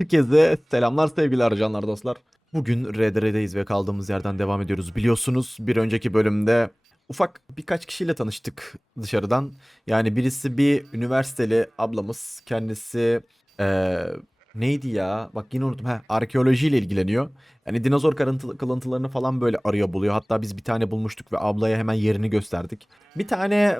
Herkese selamlar sevgili canlar dostlar. Bugün RDR'deyiz ve kaldığımız yerden devam ediyoruz. Biliyorsunuz bir önceki bölümde ufak birkaç kişiyle tanıştık dışarıdan. Yani birisi bir üniversiteli ablamız. Kendisi eee, neydi ya? Bak yine unuttum. Ha, arkeolojiyle ilgileniyor. Yani dinozor kalıntı- kalıntılarını falan böyle arıyor buluyor. Hatta biz bir tane bulmuştuk ve ablaya hemen yerini gösterdik. Bir tane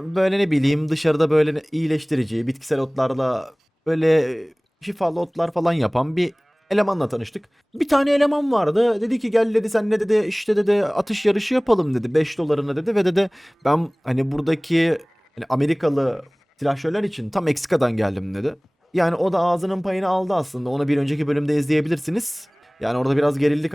böyle ne bileyim dışarıda böyle iyileştirici bitkisel otlarla böyle şifalı otlar falan yapan bir elemanla tanıştık. Bir tane eleman vardı. Dedi ki gel dedi sen ne dedi işte dedi atış yarışı yapalım dedi 5 dolarına dedi ve dedi ben hani buradaki hani Amerikalı silahşörler için tam Meksika'dan geldim dedi. Yani o da ağzının payını aldı aslında. Onu bir önceki bölümde izleyebilirsiniz. Yani orada biraz gerildik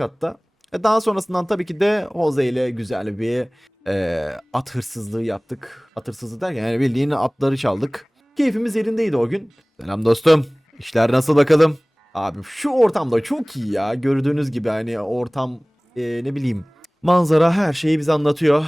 hatta. E Daha sonrasından tabii ki de Jose ile güzel bir e, at hırsızlığı yaptık. At hırsızlığı derken yani bildiğin atları çaldık. Keyfimiz yerindeydi o gün. Selam dostum. İşler nasıl bakalım? Abi şu ortamda çok iyi ya. Gördüğünüz gibi hani ortam e, ne bileyim. Manzara her şeyi bize anlatıyor.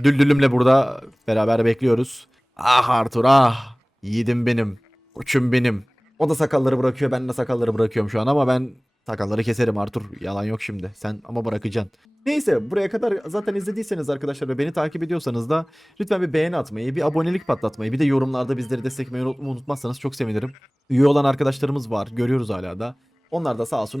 Düldülümle burada beraber bekliyoruz. Ah Arthur ah. Yiğidim benim. Koçum benim. O da sakalları bırakıyor ben de sakalları bırakıyorum şu an ama ben sakalları keserim Arthur. Yalan yok şimdi. Sen ama bırakacaksın. Neyse buraya kadar zaten izlediyseniz arkadaşlar ve beni takip ediyorsanız da lütfen bir beğeni atmayı, bir abonelik patlatmayı, bir de yorumlarda bizleri desteklemeyi unut- unutmazsanız çok sevinirim. Üye olan arkadaşlarımız var. Görüyoruz hala da. Onlar da sağ olsun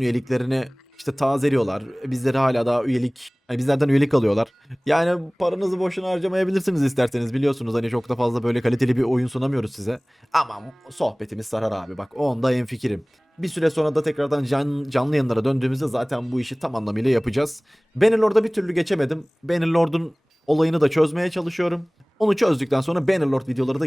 üyeliklerini işte tazeliyorlar. Bizleri hala da üyelik, yani bizlerden üyelik alıyorlar. Yani paranızı boşuna harcamayabilirsiniz isterseniz. Biliyorsunuz hani çok da fazla böyle kaliteli bir oyun sunamıyoruz size. Ama sohbetimiz sarar abi bak onda en fikrim. Bir süre sonra da tekrardan can, canlı yayınlara döndüğümüzde zaten bu işi tam anlamıyla yapacağız. Bannerlord'a bir türlü geçemedim. Bannerlord'un olayını da çözmeye çalışıyorum. Onu çözdükten sonra Bannerlord videoları da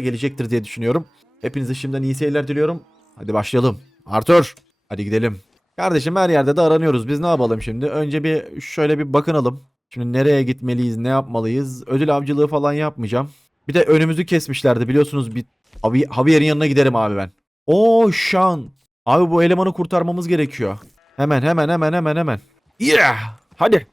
gelecektir diye düşünüyorum. Hepinize şimdiden iyi seyirler diliyorum. Hadi başlayalım. Arthur hadi gidelim. Kardeşim her yerde de aranıyoruz. Biz ne yapalım şimdi? Önce bir şöyle bir bakınalım. Şimdi nereye gitmeliyiz, ne yapmalıyız? Ödül avcılığı falan yapmayacağım. Bir de önümüzü kesmişlerdi biliyorsunuz. Bir Javi- Javier'in yanına giderim abi ben. Oo Şan. Abi bu elemanı kurtarmamız gerekiyor. Hemen hemen hemen hemen hemen. Yeah! Hadi.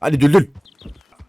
Hadi düldül.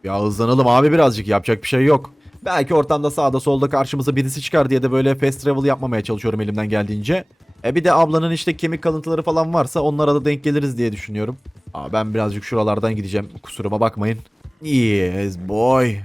Ya hızlanalım abi birazcık yapacak bir şey yok. Belki ortamda sağda solda karşımıza birisi çıkar diye de böyle fast travel yapmamaya çalışıyorum elimden geldiğince. E bir de ablanın işte kemik kalıntıları falan varsa onlara da denk geliriz diye düşünüyorum. Aa, ben birazcık şuralardan gideceğim kusuruma bakmayın. Yes boy.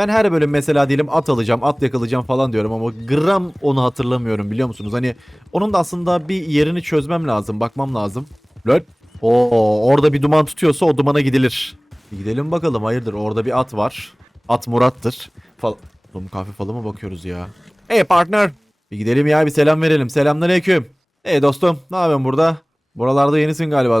Ben her bölüm mesela diyelim at alacağım, at yakalayacağım falan diyorum ama gram onu hatırlamıyorum biliyor musunuz? Hani onun da aslında bir yerini çözmem lazım, bakmam lazım. Lol. Oo, orada bir duman tutuyorsa o dumana gidilir. Gidelim bakalım hayırdır orada bir at var. At Murat'tır. Fal Oğlum kahve falı mı bakıyoruz ya? Hey partner. Bir gidelim ya bir selam verelim. Selamünaleyküm. Hey dostum ne yapıyorsun burada? Buralarda yenisin galiba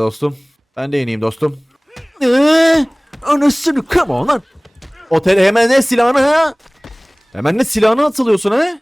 dostum. Ben de yeniyim dostum. Eee, anasını come on lan. Otele hemen ne silahını ha? Hemen ne silahını atılıyorsun ha?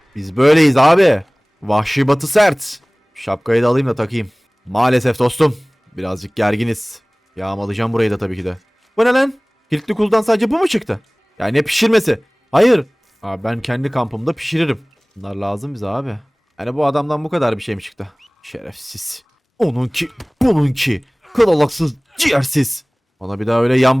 Biz böyleyiz abi. Vahşi batı sert. Şapkayı da alayım da takayım. Maalesef dostum. Birazcık gerginiz. Yağmalayacağım burayı da tabii ki de. Bu ne lan? Kilitli kuldan sadece bu mu çıktı? Ya ne pişirmesi? Hayır. Abi ben kendi kampımda pişiririm. Bunlar lazım bize abi. Yani bu adamdan bu kadar bir şey mi çıktı? Şerefsiz. Onunki, bununki. Kralaksız, ciğersiz. Ona bir daha öyle yan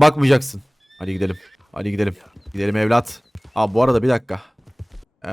bakmayacaksın. Hadi gidelim. Hadi gidelim. Gidelim evlat. Abi bu arada bir dakika. Ee,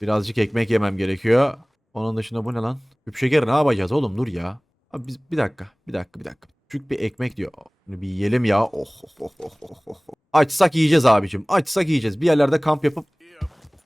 birazcık ekmek yemem gerekiyor. Onun dışında bu ne lan? Küp şeker ne yapacağız oğlum dur ya. Abi biz bir dakika. Bir dakika bir dakika. Küçük bir ekmek diyor. Bunu bir yiyelim ya. Oh, oh, oh, oh, oh, oh, oh. Açsak yiyeceğiz abicim. Açsak yiyeceğiz. Bir yerlerde kamp yapıp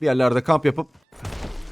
bir yerlerde kamp yapıp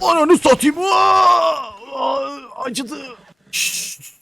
Ananı satayım. Aa! Aa, Acıdı. Şşş.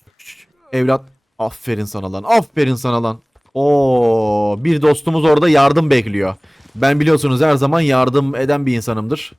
Evlat aferin sana lan. Aferin sana lan. Oo, bir dostumuz orada yardım bekliyor. Ben biliyorsunuz her zaman yardım eden bir insanımdır.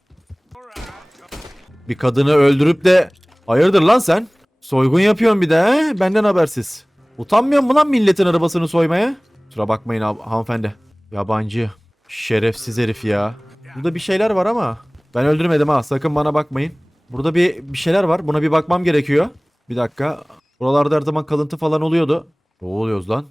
Bir kadını öldürüp de hayırdır lan sen? Soygun yapıyorsun bir de he? Benden habersiz. Utanmıyor mu lan milletin arabasını soymaya? Kusura bakmayın hanımefendi. Yabancı. Şerefsiz herif ya. Burada bir şeyler var ama. Ben öldürmedim ha sakın bana bakmayın. Burada bir, bir şeyler var buna bir bakmam gerekiyor. Bir dakika. Buralarda her zaman kalıntı falan oluyordu. Ne oluyoruz lan?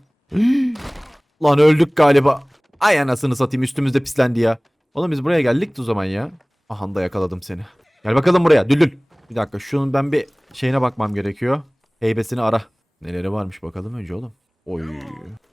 Lan öldük galiba. Ay anasını satayım üstümüzde pislendi ya. Oğlum biz buraya geldik o zaman ya. Aha da yakaladım seni. Gel bakalım buraya düldül. Bir dakika şunun ben bir şeyine bakmam gerekiyor. Heybesini ara. Neleri varmış bakalım önce oğlum. Oy.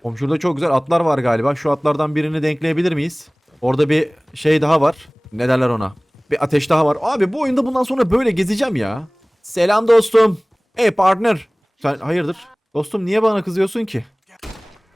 Oğlum çok güzel atlar var galiba. Şu atlardan birini denkleyebilir miyiz? Orada bir şey daha var. Ne derler ona? Bir ateş daha var. Abi bu oyunda bundan sonra böyle gezeceğim ya. Selam dostum. Hey partner. Sen hayırdır? Dostum niye bana kızıyorsun ki?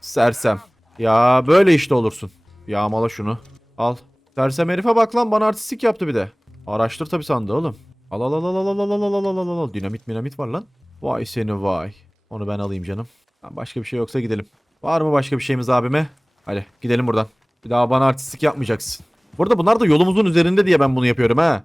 Sersem. Ya böyle işte olursun. Yağmala şunu. Al. Sersem herife bak lan bana artistik yaptı bir de. Araştır tabi sandı oğlum. Al al al al al al al al al al al al Dinamit minamit var lan. Vay seni vay. Onu ben alayım canım. Başka bir şey yoksa gidelim. Var mı başka bir şeyimiz abime? Hadi gidelim buradan. Bir daha bana artistik yapmayacaksın. Burada bunlar da yolumuzun üzerinde diye ben bunu yapıyorum ha.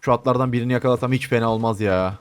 Şu atlardan birini yakalasam hiç fena olmaz ya.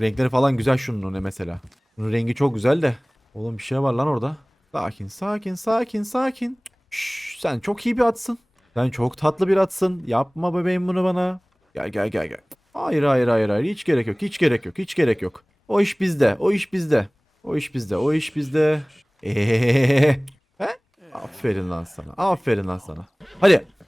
Renkleri falan güzel şunun ne mesela. Bunun rengi çok güzel de. Oğlum bir şey var lan orada. Sakin sakin sakin sakin. Şşş, sen çok iyi bir atsın. Sen çok tatlı bir atsın. Yapma bebeğim bunu bana. Gel gel gel gel. Hayır hayır hayır hayır hiç gerek yok hiç gerek yok hiç gerek yok. O iş bizde o iş bizde. O iş bizde o iş bizde. Eee. He? Aferin lan sana. Aferin lan sana. Hadi.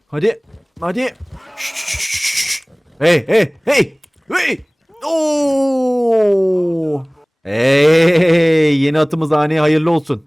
Hadi. Hadi. Şşş. Hey hey hey. Hey. Oo. Hey, yeni atımız haneye hayırlı olsun.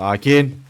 Sakin.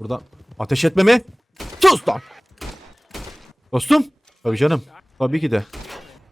Burada ateş etme mi? Sus lan. Dostum. Tabii canım. Tabii ki de.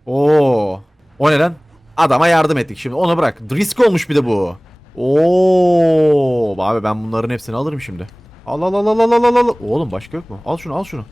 Oo. O ne lan? Adama yardım ettik şimdi. Onu bırak. Risk olmuş bir de bu. Oo. Abi ben bunların hepsini alırım şimdi. Al al al al al al. al. Oğlum başka yok mu? Al şunu al şunu.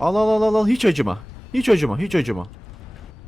Al al al al al. Hiç acıma. Hiç acıma. Hiç acıma.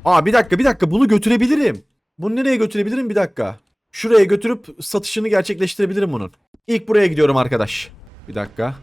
Aa bir dakika bir dakika bunu götürebilirim. Bunu nereye götürebilirim bir dakika. Şuraya götürüp satışını gerçekleştirebilirim bunun. İlk buraya gidiyorum arkadaş. Bir dakika.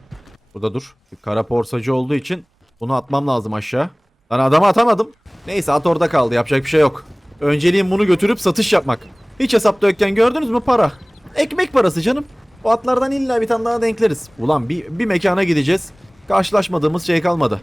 Burada dur. Kara porsacı olduğu için bunu atmam lazım aşağı. Lan adamı atamadım. Neyse at orada kaldı yapacak bir şey yok. Önceliğim bunu götürüp satış yapmak. Hiç hesapta yokken gördünüz mü para? Ekmek parası canım. O atlardan illa bir tane daha denkleriz. Ulan bir, bir mekana gideceğiz. Karşılaşmadığımız şey kalmadı.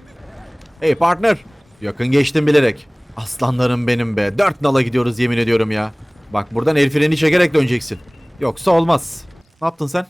Hey partner. Yakın geçtim bilerek. Aslanlarım benim be. Dört nala gidiyoruz yemin ediyorum ya. Bak buradan el freni çekerek döneceksin. Yoksa olmaz. Ne yaptın sen?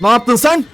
Ne yaptın sen?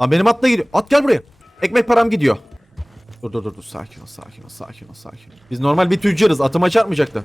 Lan benim atla gidiyor. At gel buraya. Ekmek param gidiyor. Dur dur dur dur. Sakin ol sakin ol sakin ol sakin ol. Biz normal bir tüccarız. Atıma çarpmayacaktı.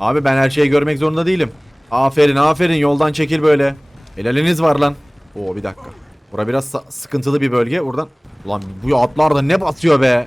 Abi ben her şeyi görmek zorunda değilim. Aferin aferin yoldan çekil böyle. Helaliniz var lan. Oo bir dakika. Bura biraz sıkıntılı bir bölge. Oradan. Ulan bu atlar da ne basıyor be.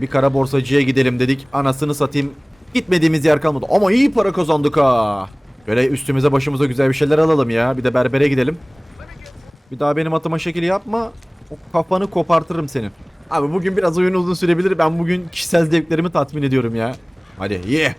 Bir kara borsacıya gidelim dedik. Anasını satayım. Gitmediğimiz yer kalmadı. Ama iyi para kazandık ha. Böyle üstümüze başımıza güzel bir şeyler alalım ya. Bir de berbere gidelim. Bir daha benim atıma şekil yapma. O kafanı kopartırım senin. Abi bugün biraz oyun uzun sürebilir. Ben bugün kişisel zevklerimi tatmin ediyorum ya. Hadi ye.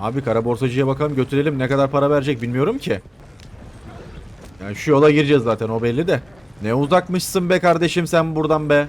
Abi kara borsacıya bakalım götürelim. Ne kadar para verecek bilmiyorum ki. Yani şu yola gireceğiz zaten o belli de. Ne uzakmışsın be kardeşim sen buradan be.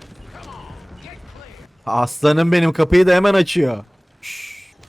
Aslanım benim kapıyı da hemen açıyor.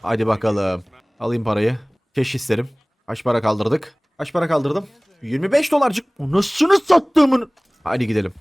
Hadi bakalım. Alayım parayı. Keş isterim. Kaç para kaldırdık? Kaç para kaldırdım? 25 dolarcık. Anasını sattığımın. Hadi gidelim.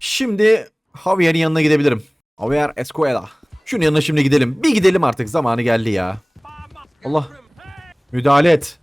Şimdi Javier'in yanına gidebilirim. Javier Escuela. Şunun yanına şimdi gidelim. Bir gidelim artık zamanı geldi ya. Allah. Müdahale et.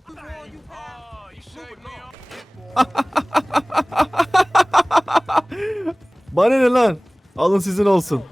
Bana ne lan? Alın sizin olsun.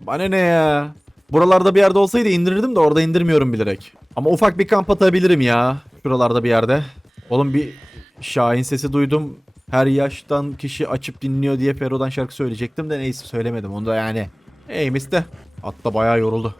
Bana ne ya? Buralarda bir yerde olsaydı indirirdim de orada indirmiyorum bilerek. Ama ufak bir kamp atabilirim ya. Şuralarda bir yerde. Oğlum bir Şahin sesi duydum. Her yaştan kişi açıp dinliyor diye Fero'dan şarkı söyleyecektim de neyse söylemedim. Onu da yani. Eymiş de. Hatta bayağı yoruldu.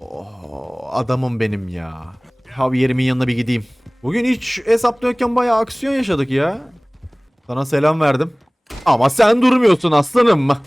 Oh, adamım benim ya. Javier'imin yanına bir gideyim. Bugün hiç hesapta yokken bayağı aksiyon yaşadık ya. Sana selam verdim. Ama sen durmuyorsun aslanım.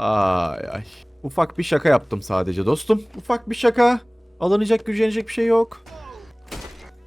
ay ay. Ufak bir şaka yaptım sadece dostum. Ufak bir şaka. Alınacak gücenecek bir şey yok.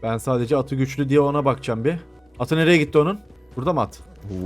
Ben sadece atı güçlü diye ona bakacağım bir. Atı nereye gitti onun? Burada mı at?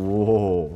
Oo.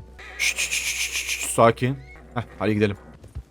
Sakin. Heh, hadi gidelim.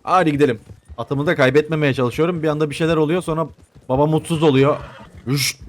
Hadi gidelim. Atımı da kaybetmemeye çalışıyorum. Bir anda bir şeyler oluyor sonra baba mutsuz oluyor. Üş.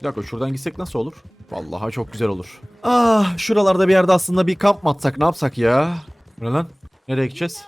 Bir dakika şuradan gitsek nasıl olur? Vallahi çok güzel olur. Ah şuralarda bir yerde aslında bir kamp mı atsak ne yapsak ya? Ne lan? Nereye gideceğiz?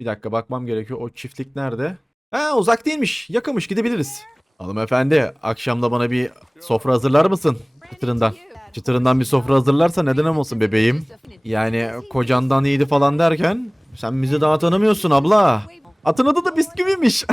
Bir dakika bakmam gerekiyor. O çiftlik nerede? Ha uzak değilmiş. Yakınmış gidebiliriz. Hanımefendi akşamda bana bir sofra hazırlar mısın? Çıtırından. Çıtırından bir sofra hazırlarsa neden olmasın bebeğim? Yani kocandan iyiydi falan derken sen bizi daha tanımıyorsun abla. Atın adı da bisküviymiş.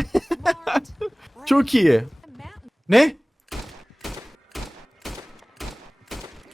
Çok iyi. Ne?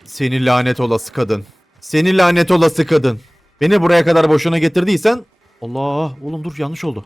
Seni lanet olası kadın. Seni lanet olası kadın. Beni buraya kadar boşuna getirdiysen Allah oğlum dur yanlış oldu.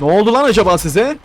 Ne oldu lan acaba size?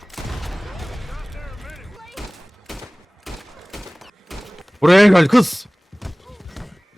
Buraya gel kız.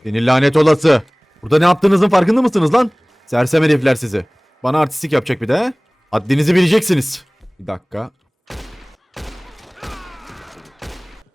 Senin lanet olası. Burada ne yaptığınızın farkında mısınız lan? Sersem herifler sizi. Bana artistik yapacak bir de? Haddinizi bileceksiniz. Bir dakika.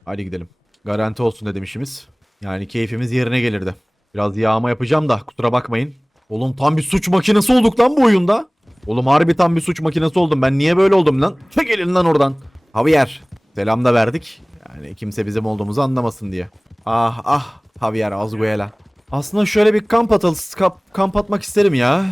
Hadi gidelim. Garanti olsun dedim işimiz. Yani keyfimiz yerine gelirdi. Biraz yağma yapacağım da kusura bakmayın. Oğlum tam bir suç makinesi olduk lan bu oyunda. Oğlum harbi tam bir suç makinesi oldum. Ben niye böyle oldum lan? Çek elini lan oradan. Javier. Selam da verdik. Yani kimse bizim olduğumuzu anlamasın diye. Ah ah Javier Azuela. Aslında şöyle bir kamp atal kamp, kamp atmak isterim ya.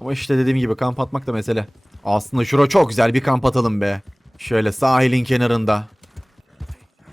Ama işte dediğim gibi kamp atmak da mesele. Aslında şura çok güzel bir kamp atalım be. Şöyle sahilin kenarında.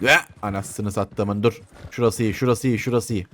Ve anasını sattımın dur. Şurası iyi, şurası iyi, şurası iyi.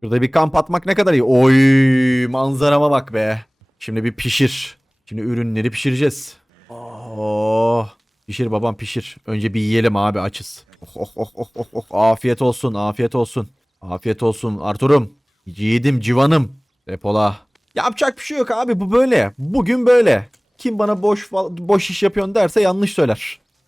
Şurada bir kamp atmak ne kadar iyi. Oy manzarama bak be. Şimdi bir pişir. Şimdi ürünleri pişireceğiz. Oh. Pişir babam pişir. Önce bir yiyelim abi açız. Oh, oh, oh, oh, oh, oh. Afiyet olsun, afiyet olsun. Afiyet olsun Arturum. Yiğidim, civanım. Depola. Yapacak bir şey yok abi bu böyle. Bugün böyle. Kim bana boş boş iş yapıyorsun derse yanlış söyler.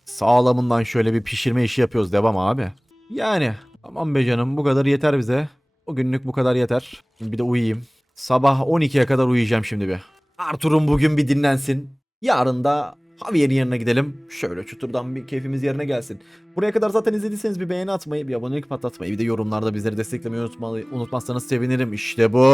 Sağlamından şöyle bir pişirme işi yapıyoruz devam abi. Yani aman be canım bu kadar yeter bize. O günlük bu kadar yeter. Bir de uyuyayım. Sabah 12'ye kadar uyuyacağım şimdi bir. Artur'un bugün bir dinlensin. Yarın da Javier'in yanına gidelim. Şöyle çuturdan bir keyfimiz yerine gelsin. Buraya kadar zaten izlediyseniz bir beğeni atmayı, bir abonelik patlatmayı, bir de yorumlarda bizleri desteklemeyi unutma- unutmazsanız sevinirim. İşte bu.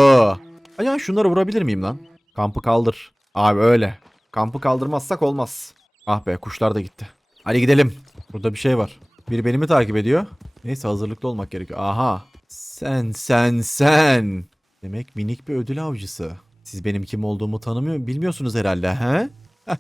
Acaba şunları vurabilir miyim lan? Kampı kaldır. Abi öyle. Kampı kaldırmazsak olmaz. Ah be kuşlar da gitti. Hadi gidelim. Burada bir şey var. Biri beni mi takip ediyor? Neyse hazırlıklı olmak gerekiyor. Aha. Sen sen sen. Demek minik bir ödül avcısı. Siz benim kim olduğumu tanımıyor, bilmiyorsunuz herhalde he?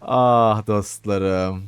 ah dostlarım.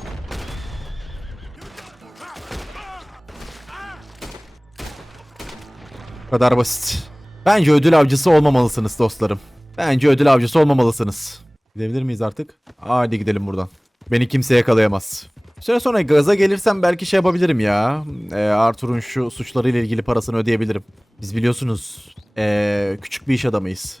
Kadar basit. Bence ödül avcısı olmamalısınız dostlarım. Bence ödül avcısı olmamalısınız. Gidebilir miyiz artık? Hadi gidelim buradan. Beni kimse yakalayamaz. Bir süre sonra gaza gelirsem belki şey yapabilirim ya. Ee, Arthur'un şu suçlarıyla ilgili parasını ödeyebilirim. Biz biliyorsunuz ee, küçük bir iş adamıyız.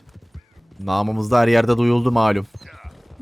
Namımız da her yerde duyuldu malum.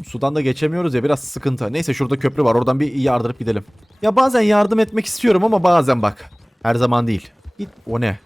Sudan da geçemiyoruz ya biraz sıkıntı. Neyse şurada köprü var oradan bir yardırıp gidelim. Ya bazen yardım etmek istiyorum ama bazen bak. Her zaman değil. Git o ne?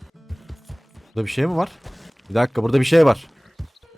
Burada bir şey mi var? Bir dakika burada bir şey var.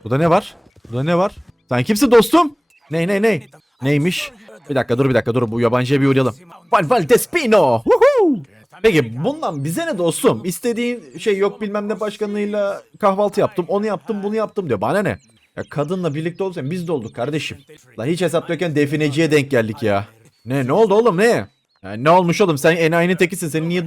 Burada ne var? Burada ne var? Sen kimsin dostum? Ney ney ney? Neymiş? Bir dakika dur bir dakika dur bu yabancıya bir uğrayalım. Val Val Despino. Woohoo! Peki bundan bize ne dostum? İstediğin şey yok bilmem ne başkanıyla kahvaltı yaptım, onu yaptım, bunu yaptım diyor. Bana ne? Ya kadınla birlikte olursan biz de olduk kardeşim. La hiç hesap yokken defineciye denk geldik ya. Ne ne oldu oğlum ne? Ya ne olmuş oğlum sen enayinin tekisin seni niye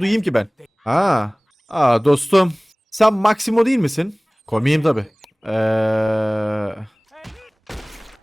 duyayım ki ben? Ha. Aa dostum. Sen Maximo değil misin? Komiyim tabi. Eee...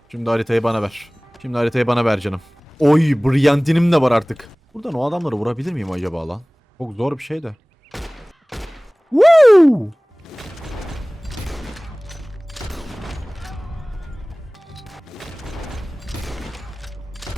Şimdi haritayı bana ver. Şimdi haritayı bana ver canım. Oy brilyantinim de var artık. Buradan o adamları vurabilir miyim acaba lan? Çok zor bir şey de. Woo!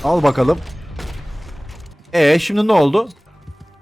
Al bakalım. E şimdi ne oldu?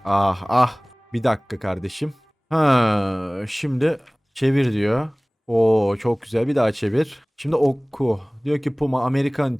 Ah ah. Bir dakika kardeşim. Ha şimdi çevir diyor. Oo çok güzel bir daha çevir. Şimdi oku. Diyor ki Puma Amerikan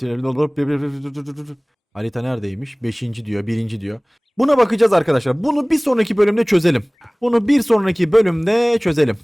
Harita neredeymiş? Beşinci diyor, birinci diyor. Buna bakacağız arkadaşlar. Bunu bir sonraki bölümde çözelim. Bunu bir sonraki bölümde çözelim.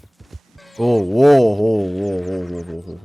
Oo, oo, oo, oo, oo.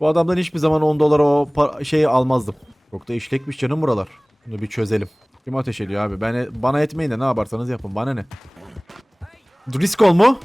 Bu adamdan hiçbir zaman 10 dolara o şeyi almazdım. Çok da işlekmiş canım buralar. Bunu bir çözelim. Kim ateş ediyor abi? Ben bana etmeyin de ne yaparsanız yapın. Bana ne? Driscoll mu?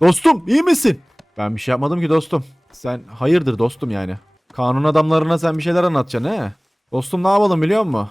Dostum iyi misin? Ben bir şey yapmadım ki dostum. Sen hayırdır dostum yani. Kanun adamlarına sen bir şeyler anlatacaksın he? Dostum ne yapalım biliyor musun?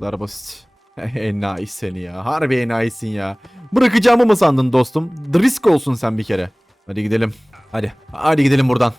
Kadar basit. enayi seni ya. Harbi enayisin ya. Bırakacağımı mı sandın dostum? Risk olsun sen bir kere. Hadi gidelim. Hadi. Hadi gidelim buradan.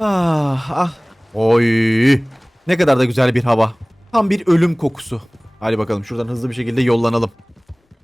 Ah ah. Oy. Ne kadar da güzel bir hava. Tam bir ölüm kokusu. Hadi bakalım şuradan hızlı bir şekilde yollanalım.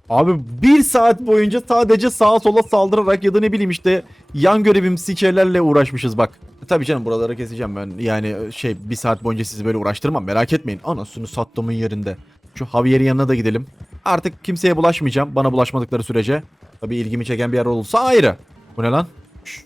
Abi bir saat boyunca sadece sağa sola saldırarak ya da ne bileyim işte yan görevim sikerlerle uğraşmışız bak. Tabii canım buraları keseceğim ben. Yani şey bir saat boyunca sizi böyle uğraştırmam merak etmeyin. Anasını sattığımın yerinde. Şu Javier'in yanına da gidelim. Artık kimseye bulaşmayacağım bana bulaşmadıkları sürece. Tabii ilgimi çeken bir yer olursa ayrı. Bu ne lan? Şşş.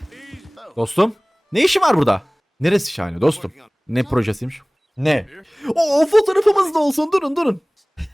Dostum ne işi var burada? Neresi şahane dostum? Ne projesiymiş? Ne? O fotoğrafımız da olsun durun durun.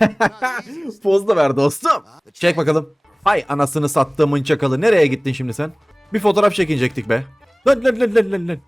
Poz da ver dostum. Çek bakalım. Hay anasını sattığımın çakalı. Nereye gittin şimdi sen? Bir fotoğraf çekinecektik be. Lan lan lan lan lan lan.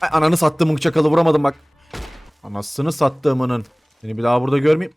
Ay ananı sattığımın çakalı vuramadım bak. Anasını sattığımının. Seni bir daha burada görmeyeyim.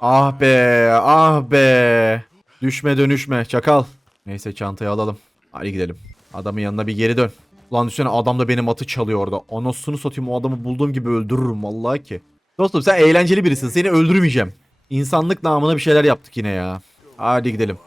Ah be ah be. Düşme dönüşme çakal. Neyse çantayı alalım. Hadi gidelim. Adamın yanına bir geri dön. Ulan düşünsene adam da benim atı çalıyor orada. Anasını satayım o adamı bulduğum gibi öldürürüm vallahi ki. Dostum sen eğlenceli birisin. Seni öldürmeyeceğim. İnsanlık namına bir şeyler yaptık yine ya. Hadi gidelim.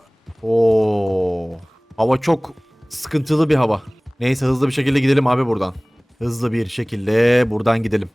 Oo. Hava çok sıkıntılı bir hava. Neyse hızlı bir şekilde gidelim abi buradan. Hızlı bir şekilde buradan gidelim.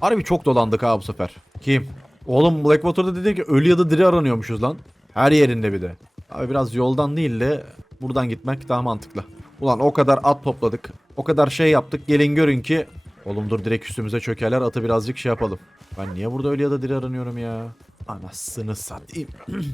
Harbi çok dolandık ha bu sefer. Kim? Oğlum Blackwater'da dedi ki ölü ya da diri aranıyormuşuz lan. Her yerinde bir de. Abi biraz yoldan değil de buradan gitmek daha mantıklı. Ulan o kadar at topladık. O kadar şey yaptık. Gelin görün ki. Oğlum dur direkt üstümüze çökerler. Atı birazcık şey yapalım. Ben niye burada ölü ya da diri aranıyorum ya? Anasını satayım.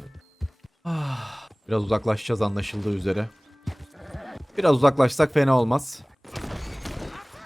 Ah, Biraz uzaklaşacağız anlaşıldığı üzere. Biraz uzaklaşsak fena olmaz.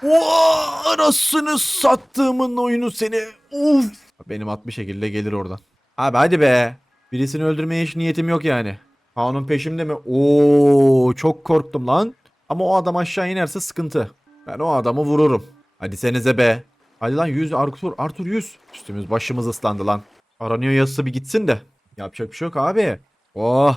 Oo, anasını sattığımın oyunu seni. Uf. Benim at bir şekilde gelir oradan. Abi hadi be. Birisini öldürmeye hiç niyetim yok yani. Kanun peşimde mi? Oo çok korktum lan. Ama o adam aşağı inerse sıkıntı. Ben o adamı vururum. Hadi senize be. Hadi lan 100 Arthur. Arthur 100. Üstümüz başımız ıslandı lan. Aranıyor yazısı bir gitsin de. Yapacak bir şey yok abi. Oh.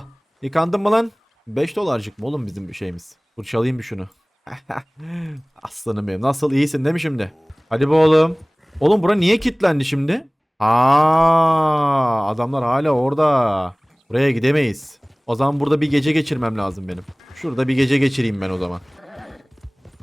Yıkandın mı lan? 5 dolarcık mı oğlum bizim bir şeyimiz? Fırçalayayım bir şunu. Aslanım benim. Nasıl iyisin değil mi şimdi? Hadi be oğlum. Oğlum bura niye kilitlendi şimdi? Aa, adamlar hala orada. Buraya gidemeyiz. O zaman burada bir gece geçirmem lazım benim. Şurada bir gece geçireyim ben o zaman.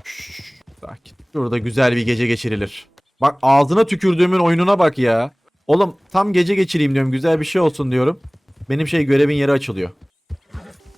Şşş, sakin. Şurada güzel bir gece geçirilir. Bak ağzına tükürdüğümün oyununa bak ya. Oğlum tam gece geçireyim diyorum. Güzel bir şey olsun diyorum. Benim şey görevin yeri açılıyor.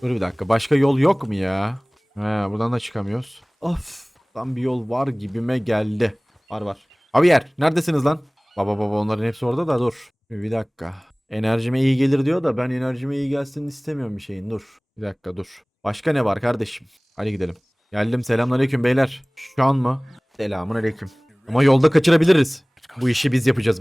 Dur bir dakika. Başka yol yok mu ya? He, buradan da çıkamıyoruz. Of. Tam bir yol var gibime geldi. Var var. Abi yer. Neredesiniz lan? Baba baba onların hepsi orada da dur. Bir dakika. Enerjime iyi gelir diyor da ben enerjime iyi gelsin istemiyorum bir şeyin. Dur. Bir dakika dur. Başka ne var kardeşim? Hadi gidelim. Geldim selamünaleyküm beyler. Şu an mı? Selamun aleyküm. Ama yolda kaçırabiliriz. Bu işi biz yapacağız.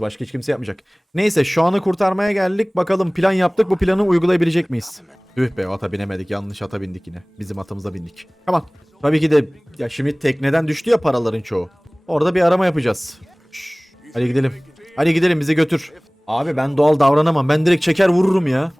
Başka hiç kimse yapmayacak. Neyse şu anı kurtarmaya geldik. Bakalım plan yaptık. Bu planı uygulayabilecek miyiz? Tüh be ata binemedik. Yanlış ata bindik yine. Bizim atımıza bindik. Tamam. Tabii ki de ya şimdi tekneden düştü ya paraların çoğu. Orada bir arama yapacağız. Şşş. Hadi gidelim. Hadi gidelim bizi götür. Abi ben doğal davranamam. Ben direkt çeker vururum ya.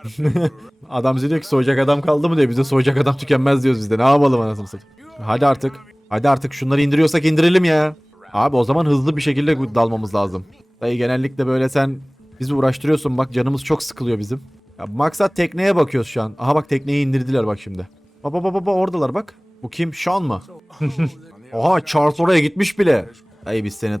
adam bize diyor ki soyacak adam kaldı mı diyor. Bize soyacak adam tükenmez diyoruz biz de. Ne yapalım anasını satayım. Hadi artık. Hadi artık şunları indiriyorsak indirelim ya. Abi o zaman hızlı bir şekilde dalmamız lazım. Dayı genellikle böyle sen bizi uğraştırıyorsun. Bak canımız çok sıkılıyor bizim. Ya maksat tekneye bakıyoruz şu an. Aha bak tekneyi indirdiler bak şimdi. Baba baba baba oradalar bak. Bu kim? Sean mı? Oha Charles oraya gitmiş bile. Dayı biz seni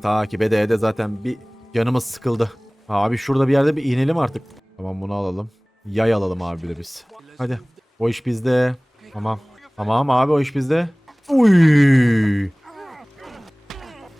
takip ede ede zaten bir canımız sıkıldı. Abi şurada bir yerde bir inelim artık. Tamam bunu alalım. Yay alalım abi de biz. Hadi. O iş bizde. Tamam. Tamam abi o iş bizde. Uy.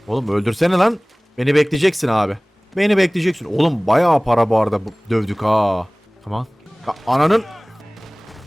Oğlum öldürsene lan. Beni bekleyeceksin abi. Beni bekleyeceksin. Oğlum bayağı para bu arada dövdük ha. Tamam. Ya ananın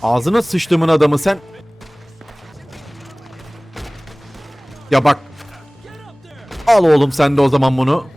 ağzına sıçtığımın adamı sen. Ya bak. Al oğlum sen de o zaman bunu.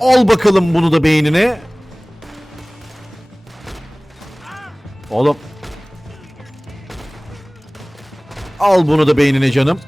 Al bakalım bunu da beynine. Oğlum. Al bunu da beynine canım.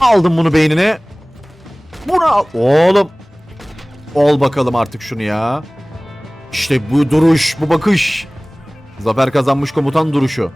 Aldım bunu beynine. Bunu al. Oğlum. Ol bakalım artık şunu ya. İşte bu duruş, bu bakış. Zafer kazanmış komutan duruşu.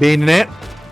Beynine.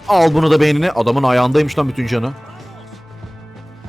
Al bunu da beynine. Adamın ayağındaymış lan bütün canı.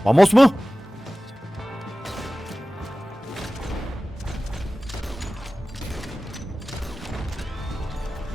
Vamos mu?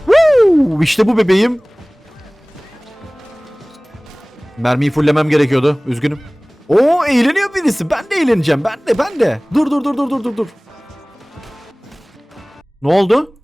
Woo! İşte bu bebeğim. Mermiyi fullemem gerekiyordu. Üzgünüm. Oo eğleniyor birisi. Ben de eğleneceğim. Ben de ben de. Dur dur dur dur dur dur dur. Ne oldu?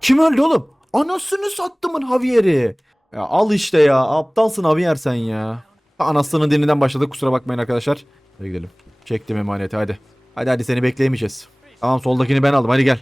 Kim öldü oğlum? Anasını sattımın Javier'i. Ya al işte ya. Aptalsın Javier sen ya. Anasının dininden başladık. Kusura bakmayın arkadaşlar. Hadi gidelim. Çektim emaneti hadi. Hadi hadi seni bekleyemeyeceğiz. Tamam soldakini ben aldım. Hadi gel.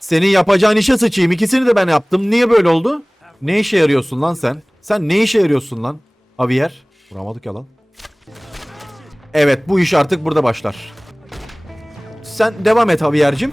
Senin yapacağın işe sıçayım. İkisini de ben yaptım. Niye böyle oldu? Ne işe yarıyorsun lan sen? Sen ne işe yarıyorsun lan? Javier. Vuramadık ya lan. Evet bu iş artık burada başlar. Sen devam et Javier'cim.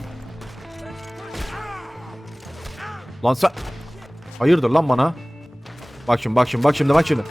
Lan sen... Hayırdır lan bana? Bak şimdi bak şimdi bak şimdi bak şimdi.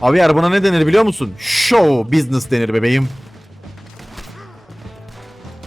Javier buna ne denir biliyor musun? Show business denir bebeğim.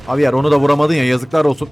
Javier onu da vuramadın ya yazıklar olsun.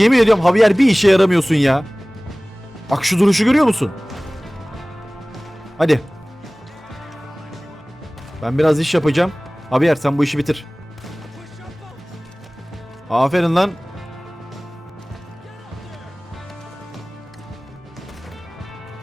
Yemin ediyorum Javier bir işe yaramıyorsun ya. Bak şu duruşu görüyor musun? Hadi. Ben biraz iş yapacağım. Javier sen bu işi bitir. Aferin lan.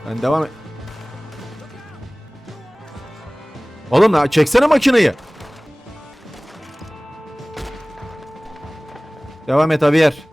Sen devam et. Oğlum ya çeksene makineyi. Devam et Javier.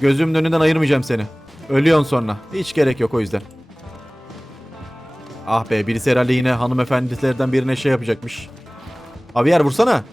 Gözümün önünden ayırmayacağım seni. Ölüyorsun sonra. Hiç gerek yok o yüzden. Ah be birisi herhalde yine hanımefendilerden birine şey yapacakmış. Javier vursana.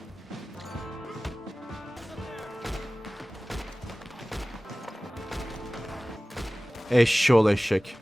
Eşşoğlu eşek.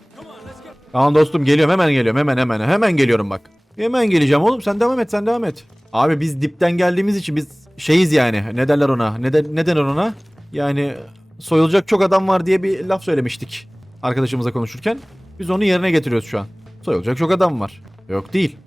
Tamam dostum geliyorum hemen geliyorum hemen hemen hemen geliyorum bak. Hemen geleceğim oğlum sen devam et sen devam et. Abi biz dipten geldiğimiz için biz şeyiz yani ne derler ona ne, de, ne denir ona? Yani soyulacak çok adam var diye bir laf söylemiştik arkadaşımızla konuşurken. Biz onu yerine getiriyoruz şu an. Soyulacak çok adam var. Yok değil.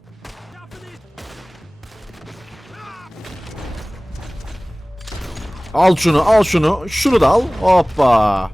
Al şunu al şunu şunu da al. Hoppa.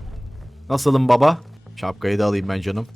Nasılım baba? Şapkayı da alayım ben canım.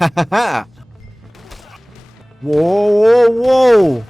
wow wow wow.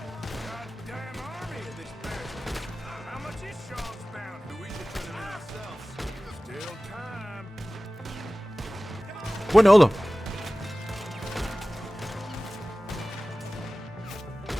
Bu ne oğlum?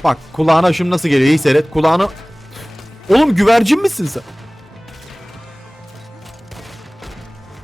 Bak kulağına şimdi nasıl geliyor iyi seyret. Kulağına... Oğlum güvercin misin sen?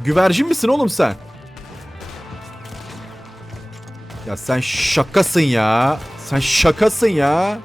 Güvercin misin oğlum sen? Ya sen şakasın ya. Sen şakasın ya.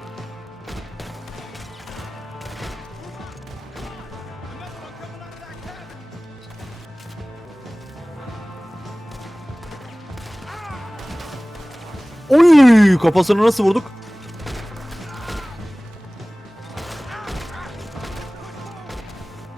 Kafasını nasıl vurduk?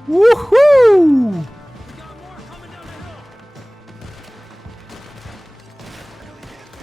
Woohoo!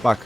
Bak.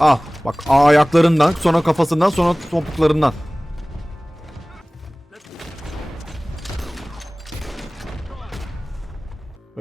Ah bak ayaklarından sonra kafasından sonra topuklarından.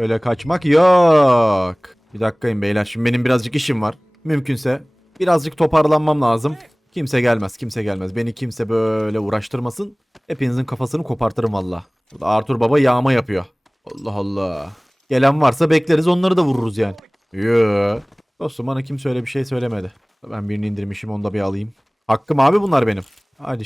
Öyle kaçmak yok. Bir dakikayım beyler. Şimdi benim birazcık işim var. Mümkünse birazcık toparlanmam lazım. Kimse gelmez, kimse gelmez. Beni kimse böyle uğraştırmasın. Hepinizin kafasını kopartırım valla. Burada Arthur Baba yağma yapıyor. Allah Allah. Gelen varsa bekleriz onları da vururuz yani. Yoo. Dostum bana kimse öyle bir şey söylemedi. Ben birini indirmişim onu da bir alayım. Hakkım abi bunlar benim. Hadi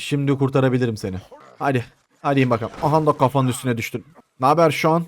şimdi kurtarabilirim seni. Hadi. Hadi bakalım. Aha da kafanın üstüne düştün. Ne haber şu an?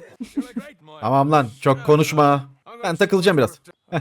Tamam lan çok konuşma. Ben takılacağım biraz.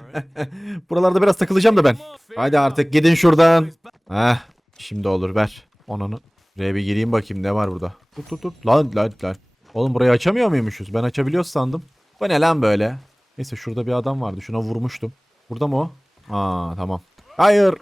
Buralarda biraz takılacağım da ben. Hadi artık gidin şuradan. Heh. Şimdi olur ver. Onunu. Buraya bir gireyim bakayım ne var burada. Tut tut tut. Lan lan lan. Oğlum burayı açamıyor muymuşuz? Ben açabiliyoruz sandım. Bu ne lan böyle? Neyse şurada bir adam vardı. Şuna vurmuştum. Burada mı o? Aa tamam. Hayır.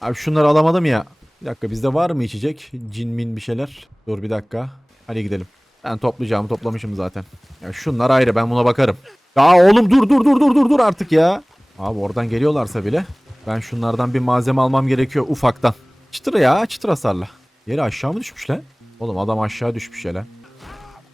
Abi şunları alamadım ya. Bir dakika bizde var mı içecek? Cin min bir şeyler. Dur bir dakika. Hadi gidelim. Ben toplayacağımı toplamışım zaten. Ya şunlar ayrı ben buna bakarım. Ya oğlum dur dur dur dur dur dur artık ya. Abi oradan geliyorlarsa bile Ben şunlardan bir malzeme almam gerekiyor ufaktan. Çıtır ya çıtır hasarla. Yeri aşağı mı düşmüş lan? Oğlum adam aşağı düşmüş ya lan.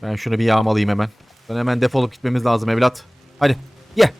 Ben şunu bir yağmalayayım hemen. Ben hemen defolup gitmemiz lazım evlat. Hadi ye.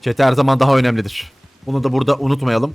Çete her zaman daha önemlidir. Bunu da burada unutmayalım.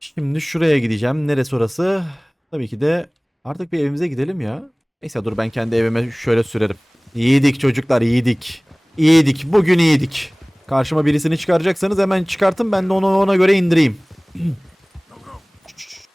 Şimdi şuraya gideceğim. Neresi orası? Tabii ki de artık bir evimize gidelim ya. Neyse dur ben kendi evime şöyle sürerim. İyiydik çocuklar iyiydik. İyiydik bugün iyiydik. Karşıma birisini çıkaracaksanız hemen çıkartın ben de onu ona göre indireyim.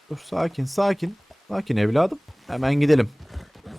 dur sakin sakin. Sakin evladım. Hemen gidelim.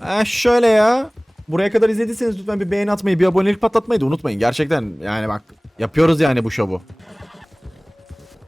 Ha şöyle ya. Buraya kadar izlediyseniz lütfen bir beğeni atmayı, bir abonelik patlatmayı da unutmayın. Gerçekten yani bak yapıyoruz yani bu şovu.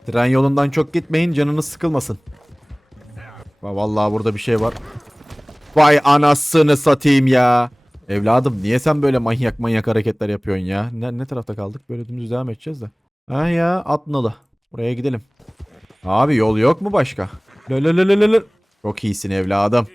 Tren yolundan çok gitmeyin canınız sıkılmasın. Va- Vallahi burada bir şey var. Vay anasını satayım ya. Evladım niye sen böyle manyak manyak hareketler yapıyorsun ya? Ne, ne tarafta kaldık? Böyle dümdüz devam edeceğiz de. Ha ya Atnalı. Buraya gidelim. Abi yol yok mu başka? Lölölölölö. Çok iyisin evladım.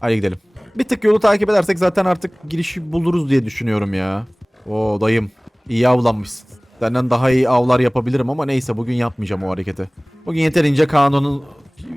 Hadi gidelim. Bir tık yolu takip edersek zaten artık girişi buluruz diye düşünüyorum ya. Oo dayım. iyi avlanmışsın. Senden daha iyi avlar yapabilirim ama neyse bugün yapmayacağım o hareketi. Bugün yeterince kanunun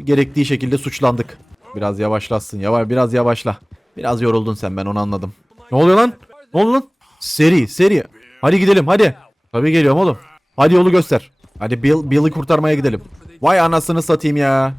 gerektiği şekilde suçlandık. Biraz yavaşlatsın. Yavaş biraz yavaşla. Biraz yoruldun sen ben onu anladım. Ne oluyor lan? Ne oldu lan? Seri seri. Hadi gidelim hadi. Tabii geliyorum oğlum. Hadi yolu göster. Hadi Bill, Bill'i kurtarmaya gidelim. Vay anasını satayım ya.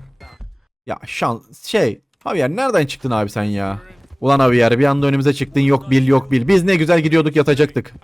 Ya şans şey. Javier nereden çıktın abi sen ya? Ulan Javier bir anda önümüze çıktın yok Bill yok Bill. Biz ne güzel gidiyorduk yatacaktık.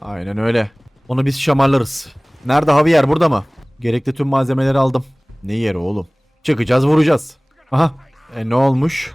Aynen öyle. Onu biz şamarlarız. Nerede Javier burada mı? Gerekli tüm malzemeleri aldım. Ne yeri oğlum? Çıkacağız vuracağız. Aha. E ne olmuş?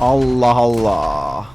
Allah Allah.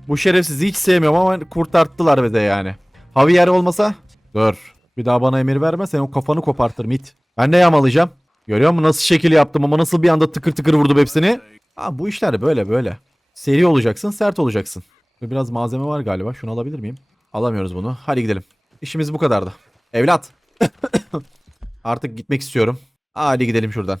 Bu şerefsizi hiç sevmiyorum ama kurtarttılar bize yani. Javier olmasa dur. Bir daha bana emir verme sen o kafanı kopartırım it. Ben de yağmalayacağım. Görüyor musun nasıl şekil yaptım ama nasıl bir anda tıkır tıkır vurdum hepsini. Ha bu işler böyle böyle. Seri olacaksın sert olacaksın. Biraz malzeme var galiba şunu alabilir miyim? Alamıyoruz bunu. Hadi gidelim. İşimiz bu kadardı. Evlat. Artık gitmek istiyorum. Hadi gidelim şuradan.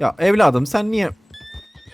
Ya evladım sen niye...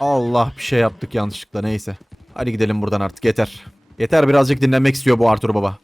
Allah bir şey yaptık yanlışlıkla neyse. Hadi gidelim buradan artık yeter. Yeter birazcık dinlenmek istiyor bu Artur baba.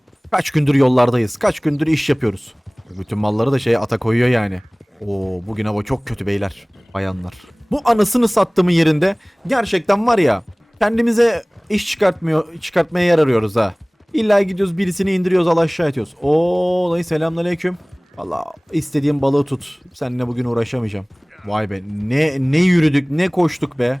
Kaç gündür yollardayız. Kaç gündür iş yapıyoruz. Bütün malları da şeye ata koyuyor yani. Oo bugün hava çok kötü beyler. Bayanlar. Bu anasını sattığımın yerinde gerçekten var ya kendimize iş çıkartmıyor çıkartmaya yer arıyoruz ha. İlla gidiyoruz birisini indiriyoruz al aşağı etiyoruz. Oo dayı selamünaleyküm. Valla istediğim balığı tut. Seninle bugün uğraşamayacağım. Vay be ne ne yürüdük ne koştuk be.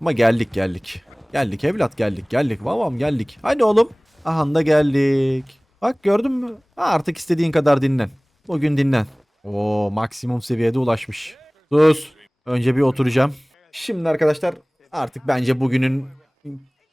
Ama geldik geldik. Geldik evlat geldik geldik. Babam geldik. Hadi oğlum. Aha da geldik. Bak gördün mü? Artık istediğin kadar dinlen. Bugün dinlen. Oo maksimum seviyede ulaşmış. Sus. Önce bir oturacağım. Şimdi arkadaşlar artık bence bugünün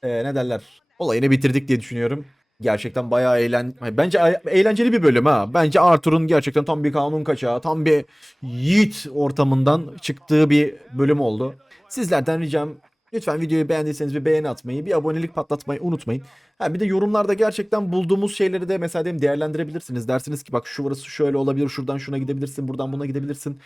e, ne derler olayını bitirdik diye düşünüyorum. Gerçekten bayağı eğlen bence eğlenceli bir bölüm ha. Bence Arthur'un gerçekten tam bir kanun kaçağı, tam bir yiğit ortamından çıktığı bir bölüm oldu. Sizlerden ricam lütfen videoyu beğendiyseniz bir beğeni atmayı, bir abonelik patlatmayı unutmayın. Ha bir de yorumlarda gerçekten bulduğumuz şeyleri de mesela diyelim değerlendirebilirsiniz. Dersiniz ki bak şu burası şöyle olabilir, şuradan şuna gidebilirsin, buradan buna gidebilirsin.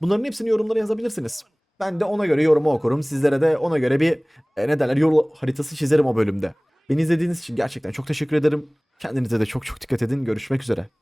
Bunların hepsini yorumlara yazabilirsiniz. Ben de ona göre yorumu okurum. Sizlere de ona göre bir e, ne derler yol haritası çizerim o bölümde. Beni izlediğiniz için gerçekten çok teşekkür ederim. Kendinize de çok çok dikkat edin. Görüşmek üzere.